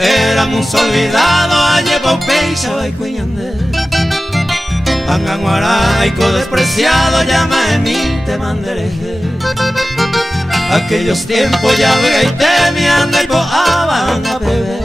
Éramos olvidados, paupeisa va y cuñande. Anganguaraico despreciado, llama de mí, te mandereje. Aquellos tiempos ya vega y temian y poaban a beber.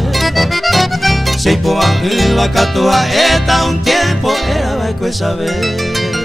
Si poan y la catua eta un tiempo era baico esa vez.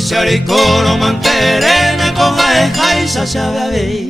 Bizarrikoro mantereneko jaeja izatxabeabei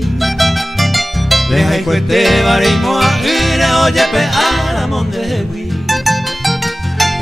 Lehaiko ete bareimoa ire oiepe aramonde hewi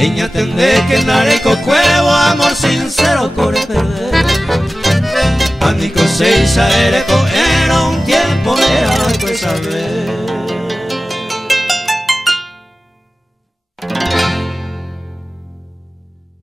Eñaten deken nareko kuebo amor sincero kore perder. Handiko zeiza ereko era un tiempo era pues saber.